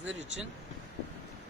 sizler için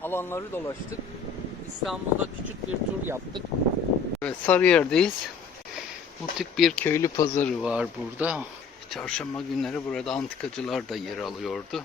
alanları dolaştık. İstanbul'da küçük bir tur yaptık. Evet, Sarıyer'deyiz. Butik bir köylü pazarı var burada. Çarşamba günleri burada antikacılar da yer alıyordu.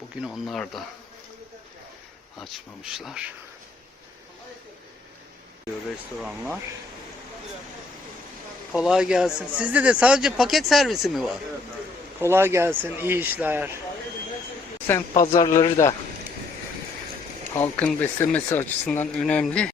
Bugün onlar da açmamışlar. Restoranlar. Kolay gelsin. Sizde de sadece paket servisi mi var? Kolay gelsin, iyi işler. Sen pazarları da halkın beslemesi açısından önemli.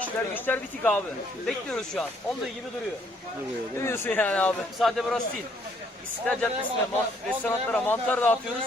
İşler güçler bitik abi. Bekliyoruz şu an. Olduğu gibi duruyor. Duruyor, değil diyorsun yani abi? Sadece burası değil. İstiklal Caddesi'ne, man- restoranlara mantar dağıtıyoruz.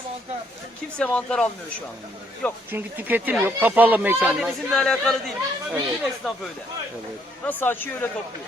Kimse mantar almıyor şu an. Yok. Çünkü tüketim yok, kapalı Sadece mekanlar. bizimle alakalı değil. Bütün esnaf öyle. Evet. Nasıl açıyor öyle topluyor.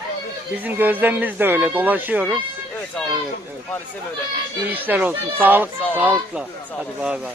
Bizim gözlemimiz de öyle, dolaşıyoruz. Evet abi. Maalesef öyle. İyi işler olsun, sağlık, Sağ sağlıkla. Sağ. Hadi bay bay.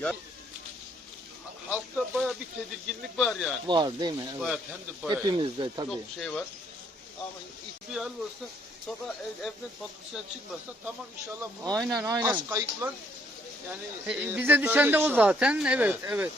Ya halkta bir tedirginlik var yani. Var değil mi? Evet. hem de baya. Hepimizde tabii. Çok şey var. Ama hiçbir hal olsa sabah ev, evden fazla dışarı çıkmasa tamam inşallah bunu Aynen aynen. az kayıpla yani E, e, Bize düşen de o zaten. Evet, evet.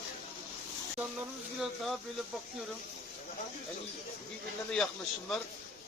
İnsanlarımız biraz daha böyle bakıyorum. Yani birbirlerine yaklaşımlar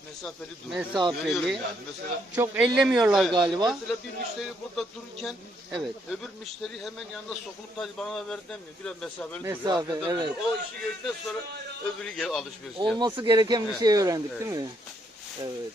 mesafeli duruyor. Mesafeli. Görüyorum yani. Mesela, Çok ellemiyorlar galiba. mesela bir müşteri burada dururken Evet. öbür müşteri hemen yanında sokulup da bana ver demiyor. Biraz mesafeli Mesafe, duruyor. Arkadan evet. O işi gördükten sonra öbürü gel alışveriş yapıyor. Olması gereken bir şey öğrendik değil mi? Evet.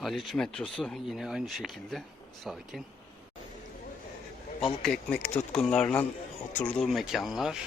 Haliç metrosu yine aynı şekilde sakin. Balık ekmek tutkunlarının oturduğu mekanlar.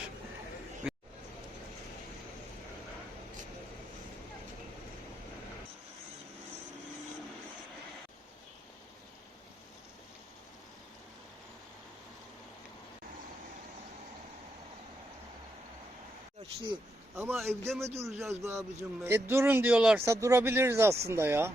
Yaşlı. Ama evde mi duracağız be abicim be? E durun diyorlarsa durabiliriz aslında ya.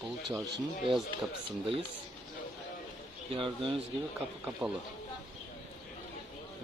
Kapalı Çarşı'nın Beyazıt kapısındayız. Gördüğünüz gibi kapı kapalı.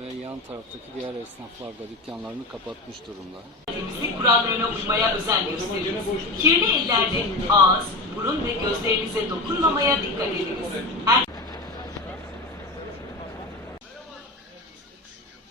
Ve yan taraftaki diğer esnaflar da dükkanlarını kapatmış durumda. temizlik kurallarına uymaya özen gösteriniz. Kirli ellerle ağız, burun ve gözlerinize dokunmamaya dikkat ediniz. Her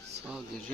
Sadece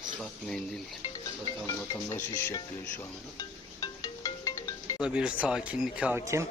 ıslak mendil satan vatandaş iş yapıyor şu anda. Burada bir sakinlik hakim.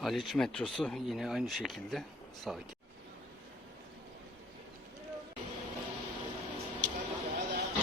Haliç metrosu yine aynı şekilde sakin.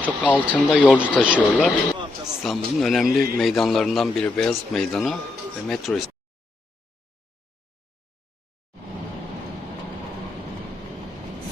Çok altında yolcu taşıyorlar. İstanbul'un önemli meydanlarından biri Beyazıt Meydanı ve metro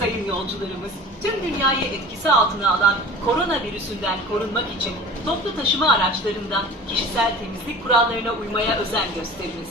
sayın yolcularımız, tüm dünyayı etkisi altına alan koronavirüsünden korunmak için toplu taşıma araçlarında kişisel temizlik kurallarına uymaya özen gösteriniz.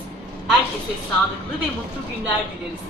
Herkese sağlıklı ve mutlu günler dileriz.